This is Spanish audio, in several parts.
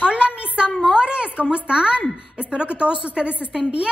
Hola mis amores, ¿cómo están? Espero que todos ustedes estén bien.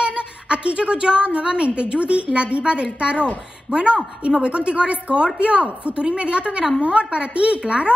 Aquí llego yo nuevamente, Judy, la diva del tarot. Bueno, y me voy contigo ahora, Scorpio. Futuro inmediato en el amor para ti, claro.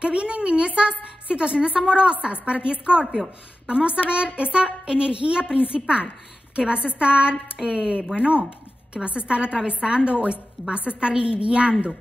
Que vienen en esas situaciones amorosas para ti, Scorpio. Vamos a ver esa energía principal que vas a estar, eh, bueno, que vas a estar atravesando o vas a estar lidiando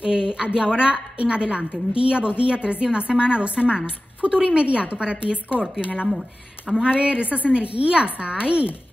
eh, de ahora en adelante. Un día, dos días, tres días, una semana, dos semanas. Futuro inmediato para ti, Scorpio, en el amor. Vamos a ver esas energías ahí.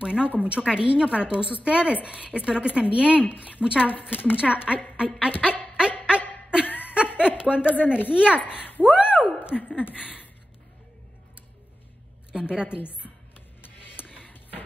Bueno, con mucho cariño para todos ustedes. Espero que estén bien. Mucha, mucha, ay, ay, ay, ay, ay, ay. ¿Cuántas energías? ¡Woo! La emperatriz.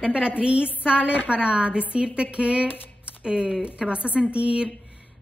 La emperatriz sale para decirte que eh, te vas a sentir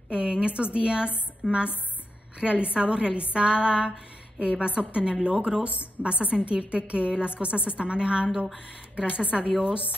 eh, en estos días más realizado, realizada, eh, vas a obtener logros, vas a sentirte que las cosas se están manejando gracias a Dios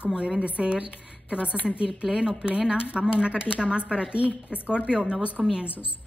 como deben de ser, te vas a sentir pleno, plena. Vamos, una cartita más para ti, Escorpio, nuevos comienzos.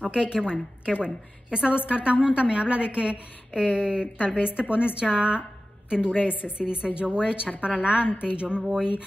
Ok, qué bueno, qué bueno. Esas dos cartas juntas me habla de que tal vez te pones ya te endureces y dices, yo voy a echar para adelante y yo me voy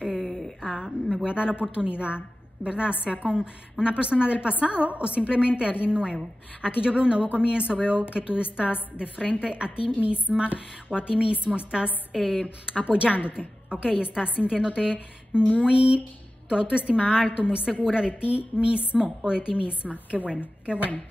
eh, a, me voy a dar la oportunidad, ¿verdad? Sea con una persona del pasado o simplemente alguien nuevo. Aquí yo veo un nuevo comienzo, veo que tú estás de frente a ti misma o a ti mismo, estás eh, apoyándote, ¿ok? Estás sintiéndote muy, tu autoestima alto, muy segura de ti mismo o de ti misma. Qué bueno, qué bueno.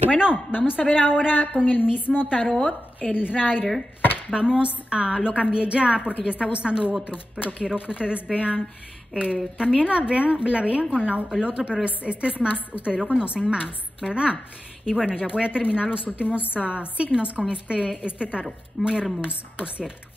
Bueno, vamos a ver ahora con el mismo tarot, el Rider. Vamos a, lo cambié ya porque ya estaba usando otro, pero quiero que ustedes vean, eh, también la vean, la vean con el otro, pero este es más, ustedes lo conocen más, ¿verdad? Y bueno, ya voy a terminar los últimos ah, signos con este, este tarot, muy hermoso, por cierto.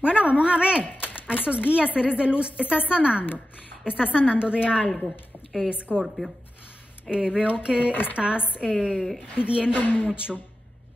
Bueno, vamos a ver, a esos guías, seres de luz, estás sanando, estás sanando de algo, Escorpio. Eh, eh, veo que estás eh, pidiendo mucho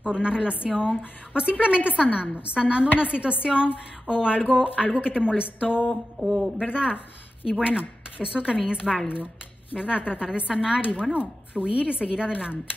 por una relación o simplemente sanando, sanando una situación o algo, algo que te molestó o, ¿verdad? Y bueno, eso también es válido, ¿verdad? Tratar de sanar y bueno, fluir y seguir adelante.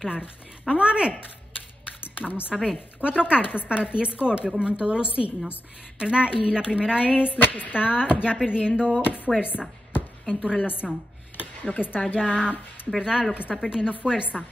Claro. Vamos a ver. Vamos a ver. Cuatro cartas para ti, Scorpio, como en todos los signos, ¿verdad? Y la primera es lo que está ya perdiendo fuerza en tu relación lo que está ya, ¿verdad? Lo que está perdiendo fuerza.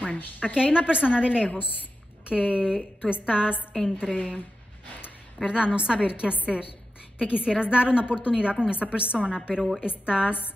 Bueno, aquí hay una persona de lejos que tú estás entre, ¿verdad? No saber qué hacer. Te quisieras dar una oportunidad con esa persona, pero estás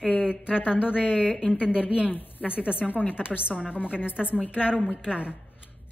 eh, tratando de entender bien la situación con esta persona, como que no estás muy claro muy clara.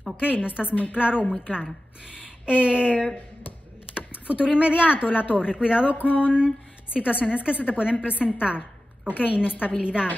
¿Ok? No estás muy claro o muy clara. Eh, futuro inmediato, la torre. Cuidado con situaciones que se te pueden presentar ¿ok? Inestabilidad.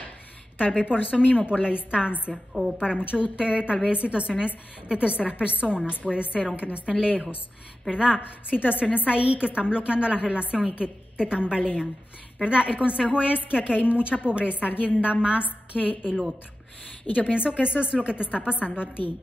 Tal vez por eso mismo, por la distancia, o para muchos de ustedes, tal vez situaciones de terceras personas, puede ser, aunque no estén lejos, ¿verdad? Situaciones ahí que están bloqueando la relación y que te tambalean, ¿verdad? El consejo es que aquí hay mucha pobreza, alguien da más que el otro. Y yo pienso que eso es lo que te está pasando a ti.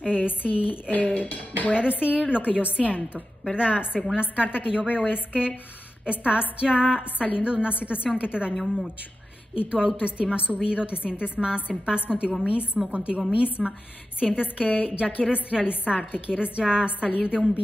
Eh, si eh, voy a decir lo que yo siento, ¿verdad? Según las cartas que yo veo es que estás ya saliendo de una situación que te dañó mucho y tu autoestima ha subido, te sientes más en paz contigo mismo, contigo misma, sientes que ya quieres realizarte, quieres ya salir de un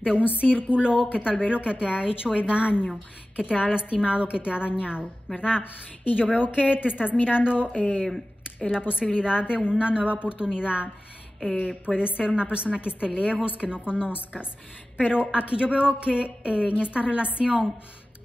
de un círculo que tal vez lo que te ha hecho es daño, que te ha lastimado, que te ha dañado, ¿verdad? Y yo veo que te estás mirando eh, la posibilidad de una nueva oportunidad, eh, puede ser una persona que esté lejos, que no conozcas. Pero aquí yo veo que eh, en esta relación,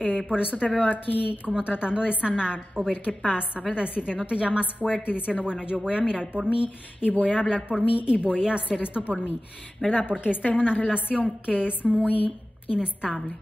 eh, por eso te veo aquí como tratando de sanar o ver qué pasa, ¿verdad? Sintiéndote ya más fuerte y diciendo, bueno, yo voy a mirar por mí y voy a hablar por mí y voy a hacer esto por mí, ¿verdad? Porque esta es una relación que es muy inestable.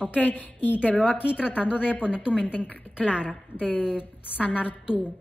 ¿ok? Y te veo aquí tratando de poner tu mente clara, de sanar tú,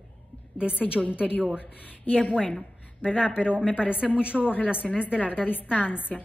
de ese yo interior. Y es bueno, ¿verdad? Pero me parece mucho relaciones de larga distancia.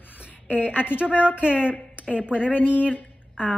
Eh, aquí yo veo que eh, puede venir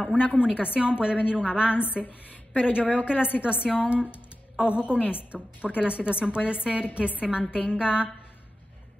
una comunicación, puede venir un avance, pero yo veo que la situación, ojo con esto, porque la situación puede ser que se mantenga,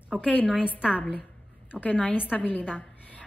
ok, no es estable, ok, no hay estabilidad.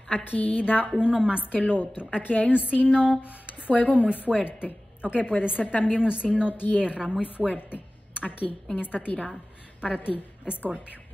Aquí da uno más que el otro. Aquí hay un signo fuego muy fuerte, ok, puede ser también un signo tierra muy fuerte, aquí, en esta tirada para ti, Escorpio.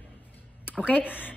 ¿ok?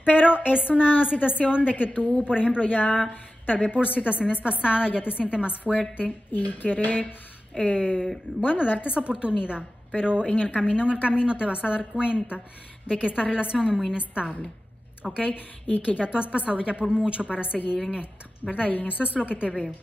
Pero es una situación de que tú, por ejemplo, ya tal vez por situaciones pasadas ya te sientes más fuerte y quiere, eh, bueno, darte esa oportunidad. Pero en el camino, en el camino te vas a dar cuenta de que esta relación es muy inestable. ¿ok? Y que ya tú has pasado ya por mucho para seguir en esto, ¿verdad? Y en eso es lo que te veo,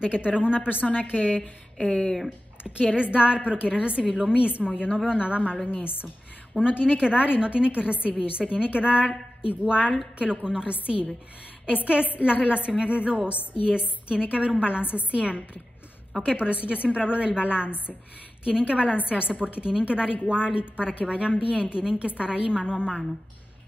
de que tú eres una persona que eh, quieres dar, pero quieres recibir lo mismo. Yo no veo nada malo en eso. Uno tiene que dar y no tiene que recibir, se tiene que dar igual que lo que uno recibe. Es que es, la relación es de dos y es, tiene que haber un balance siempre. ¿ok? Por eso yo siempre hablo del balance. Tienen que balancearse porque tienen que dar igual y para que vayan bien, tienen que estar ahí mano a mano.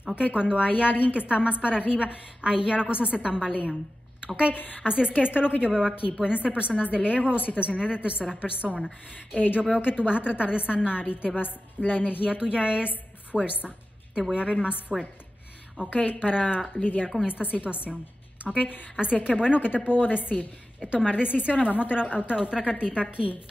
¿ok? Cuando hay alguien que está más para arriba, ahí ya las cosas se tambalean. ¿Ok? Así es que esto es lo que yo veo aquí. Pueden ser personas de lejos o situaciones de terceras personas. Eh, yo veo que tú vas a tratar de sanar y te vas, la energía tuya es fuerza. Te voy a ver más fuerte. ¿Ok? Para lidiar con esta situación. ¿Ok? Así es que, bueno, ¿qué te puedo decir? Eh, tomar decisiones. Vamos a otra, otra cartita aquí.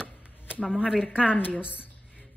Vamos a ver cambios.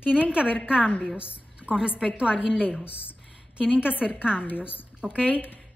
Tienen que haber cambios con respecto a alguien lejos. Tienen que hacer cambios. ¿Ok?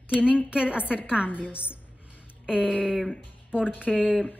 Tienen que hacer cambios. Eh, porque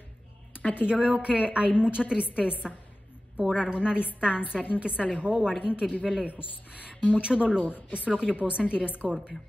aquí yo veo que hay mucha tristeza por alguna distancia, alguien que se alejó o alguien que vive lejos. Mucho dolor, eso es lo que yo puedo sentir, Escorpio.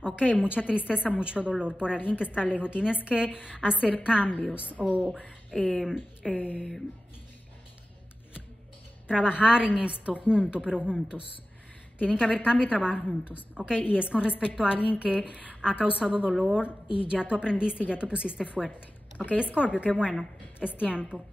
Ok, mucha tristeza, mucho dolor por alguien que está lejos. Tienes que hacer cambios o eh, eh, trabajar en esto juntos, pero juntos. Tienen que haber cambio y trabajar juntos, ¿ok? Y es con respecto a alguien que ha causado dolor y ya tú aprendiste y ya te pusiste fuerte, ¿ok? Scorpio, qué bueno, es tiempo,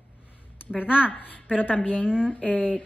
¿verdad? Pero también eh,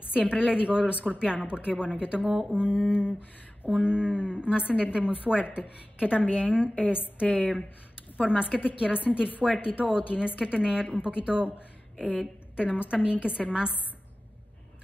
siempre le digo a los escorpianos, porque bueno, yo tengo un, un, ascendente muy fuerte, que también, este, por más que te quieras sentir fuerte y todo, tienes que tener un poquito, eh, tenemos también que ser más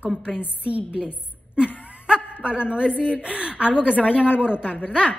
comprensibles. para no decir algo que se vayan a alborotar, ¿verdad?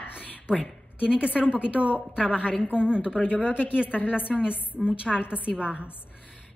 Bueno, tienen que ser un poquito trabajar en conjunto, pero yo veo que aquí esta relación es muchas altas y bajas.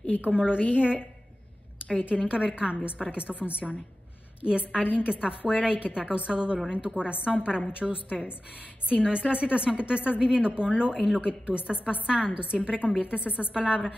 Y como lo dije, eh, tienen que haber cambios para que esto funcione y es alguien que está afuera y que te ha causado dolor en tu corazón para muchos de ustedes. Si no es la situación que tú estás viviendo, ponlo en lo que tú estás pasando. Siempre conviertes esas palabras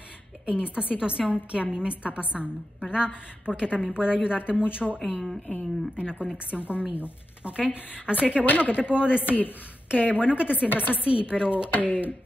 en esta situación que a mí me está pasando, ¿verdad? Porque también puede ayudarte mucho en, la conexión conmigo, ¿ok? Así que bueno, ¿qué te puedo decir? Que bueno que te sientas así, pero eh,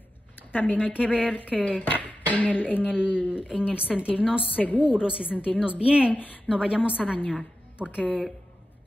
también hay que ver que en el, en, el, en el sentirnos seguros y sentirnos bien, no vayamos a dañar porque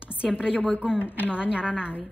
siempre yo voy con no dañar a nadie,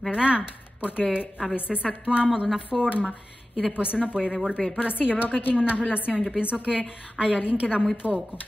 ¿verdad? Porque a veces actuamos de una forma y después se nos puede devolver. Pero sí, yo veo que aquí en una relación, yo pienso que hay alguien que da muy poco,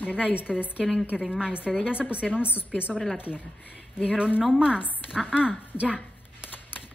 ¿verdad? Y ustedes quieren que den más. Ustedes ya se pusieron sus pies sobre la tierra. Dijeron, no más. Ah, ah, ya.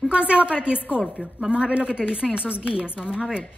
Un consejo para ti, Scorpio. Vamos a ver lo que te dicen esos guías. Vamos a ver.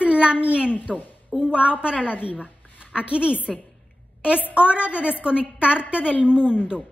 Aislamiento. Un wow para la diva. Aquí dice, es hora de desconectarte del mundo.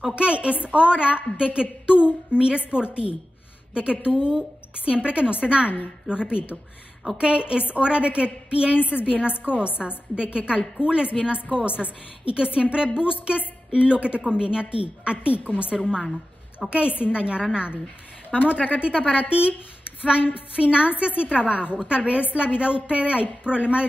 ¿Ok? Es hora de que tú mires por ti. De que tú, siempre que no se dañe, lo repito. ¿Ok? Es hora de que pienses bien las cosas, de que calcules bien las cosas y que siempre busques lo que te conviene a ti, a ti como ser humano. ¿Ok? Sin dañar a nadie. Vamos, otra cartita para ti. Finanzas y trabajo. Tal vez la vida de ustedes hay problemas de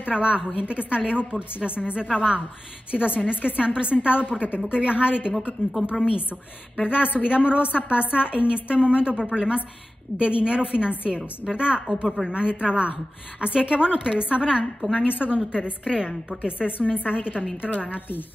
trabajo, gente que está lejos por situaciones de trabajo, situaciones que se han presentado porque tengo que viajar y tengo que un compromiso, ¿verdad? Su vida amorosa pasa en este momento por problemas de dinero financieros, ¿verdad? O por problemas de trabajo. Así es que, bueno, ustedes sabrán, pongan eso donde ustedes crean, porque ese es un mensaje que también te lo dan a ti.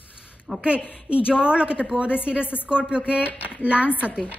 ¿Ok? Y yo lo que te puedo decir es, Scorpio, que lánzate,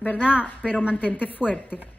¿verdad? Pero mantente fuerte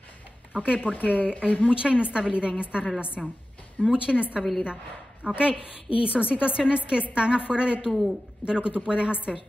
¿ok? Porque hay mucha inestabilidad en esta relación, mucha inestabilidad, ¿ok? Y son situaciones que están afuera de, tu, de lo que tú puedes hacer,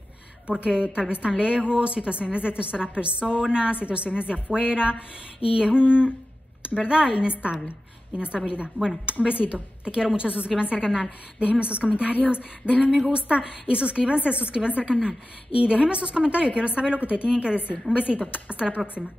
porque tal vez están lejos, situaciones de terceras personas, situaciones de afuera, y es un, ¿verdad? Inestable. Inestabilidad. Bueno, un besito. Te quiero mucho. Suscríbanse al canal. Déjenme sus comentarios. Denle me gusta. Y suscríbanse, suscríbanse al canal. Y déjenme sus comentarios. Quiero saber lo que ustedes tienen que decir. Un besito. Hasta la próxima.